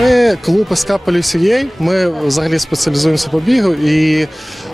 Ми клуб СК Полісієй. Ми взагалі спеціалізуємося по бігу. І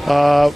а,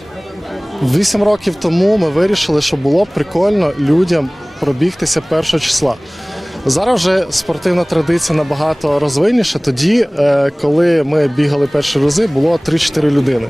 8 років тому ми вирішили, що було прикольно людям пробігтися першого числа. Зараз вже спортивна традиція набагато розвинніша. Тоді, е, коли ми бігали перші рази, було 3-4 людини.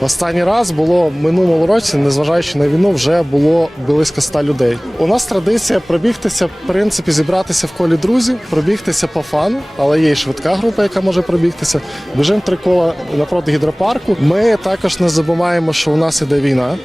Останній раз було в минулому році, незважаючи на війну, вже було близько 100 людей. У нас традиція пробігтися, в принципі, зібратися в колі друзів, пробігтися по фану, але є і швидка група, яка може пробігтися. Біжимо три кола напроти гідропарку. Ми також не забуваємо, що у нас іде війна.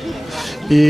І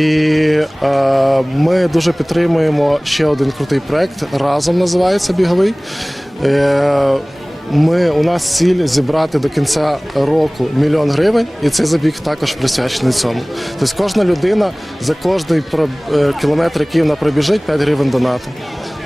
е, ми дуже підтримуємо ще один крутий проект. Разом називається біговий. Е, ми, у нас ціль зібрати до кінця року мільйон гривень, і цей забіг також присвячений цьому. Тобто кожна людина за кожний е, кілометр, який вона пробіжить, 5 гривень донату.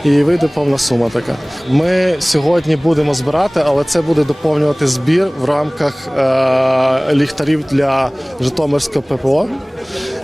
І вийде повна сума така. Ми сьогодні будемо збирати, але це буде доповнювати збір в рамках е, ліхтарів для Житомирського ППО.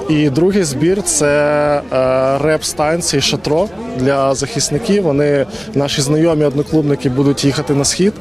І другий збір це е, реп-станції Шатро для захисників. Вони наші знайомі одноклубники будуть їхати на схід.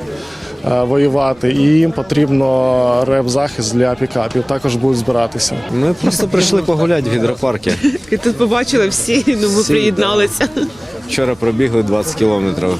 е, Воювати, і їм потрібно реп-захист для пікапів. Також будуть збиратися. Ми просто прийшли погуляти в гідропарку. І тут побачили всі, ну ми Всі, приєдналися. Вчора пробігли 20 кілометрів.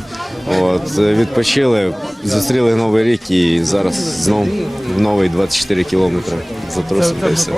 От, відпочили, зустріли новий рік і зараз знов в новий 24 кілометри. Все.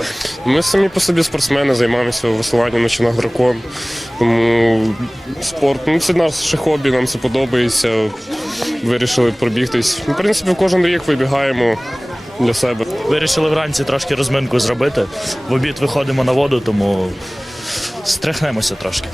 Ми самі по собі спортсмени займаємося веслуванням на чинах дракон. Тому спорт ну, це наше хобі, нам це подобається. Вирішили пробігтись. В принципі, кожен рік вибігаємо для себе. Вирішили вранці трошки розминку зробити. В обід виходимо на воду, тому стряхнемося трошки.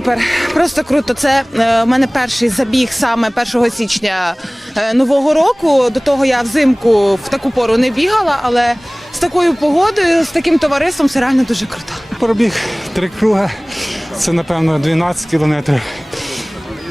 Супер, просто круто. Це е, у мене перший забіг саме 1 січня е, нового року. До того я взимку в таку пору не бігала, але з такою погодою, з таким товариством це реально дуже круто. Пробіг три круги, це напевно 12 кілометрів.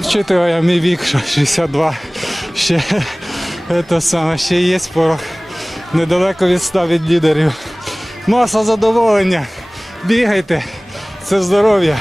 Вчитує мій вік, що 62, ще, це саме, ще є порох. Недалеко відстав від лідерів. Маса задоволення. Бігайте, це здоров'я.